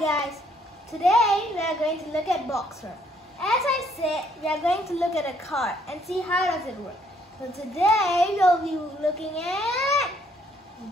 Guys, today we are going to look at Boxer. As I said, we are going to look at a card and see how does it work. So today we'll be looking at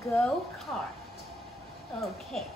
Go Kart. Okay.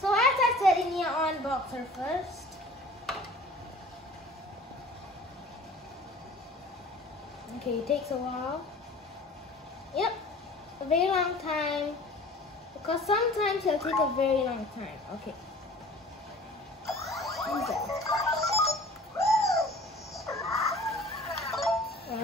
So as I said in here on Boxer first. Okay, it takes a while. Yep, a very long time because sometimes it'll take a very long time. Okay.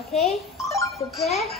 Okay. So press.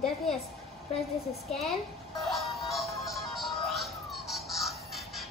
Definitely press this to scan.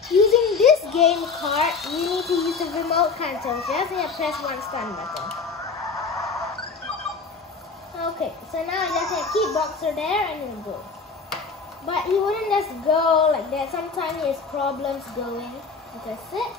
Using this game card, you need to use the remote control. Just press one stun button. Okay, so now you just keep Boxer there and then go. But he wouldn't just go like that. Sometimes he has problems going. That's it.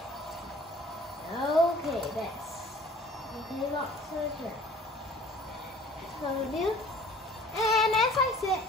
Okay, that's of here. So do. And as I said,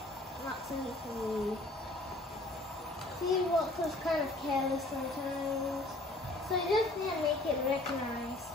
lots of me. He Walks was kind of careless sometimes. So you just need to make it recognized.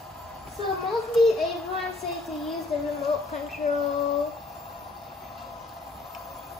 So mostly everyone say to use the remote control.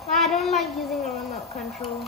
I don't like using a remote control.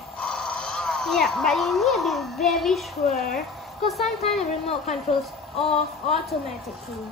Yeah, but you need to be very sure because sometimes the remote control's off automatically.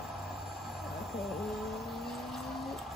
Okay.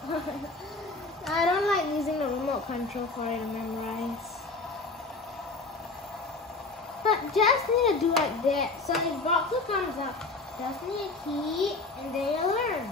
I don't like using the remote control for it to memorize. But just need to do like that. So if Boxer comes up, just need a key and then you learn.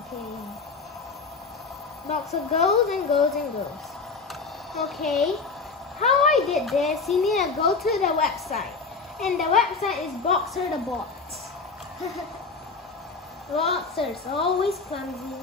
Okay. Boxer goes and goes and goes. Okay. How I did this, you need to go to the website. And the website is Boxer the Bot. Boxer's always clumsy.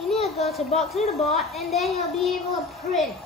You need to go to Boxer the Bot and then you'll be able to print.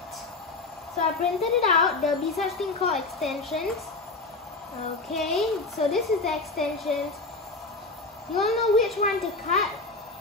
So I printed it out. There'll be such thing called extensions. Okay, so this is the extensions. You'll know which one to cut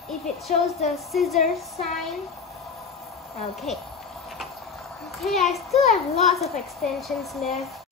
if it shows the scissors sign. Okay. Okay, I still have lots of extensions left.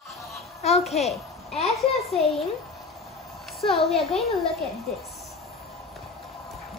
Okay, as you're saying, we are going to look at this.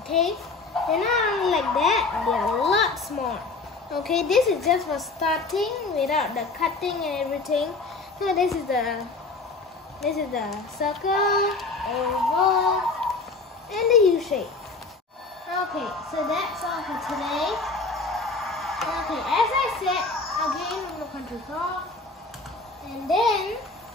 Okay, they're not only like that, they are lots more. Okay, this is just for starting without the cutting and everything. So this is the this is the circle, oval, and the U shape. Okay, so that's all for today. Okay, as I said, again, I'm to control. And then,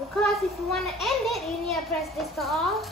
of course, if you want to end it, you need to press this to off.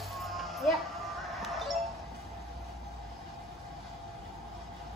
Yep.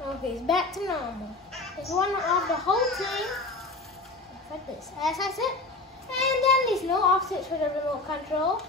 Okay, it's back to normal. If you want to off the whole thing, like this, as I said. And then there's no off switch for the remote control.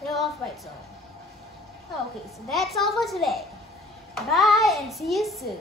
They're off by its own. Okay, so that's all for today. Bye and see you soon.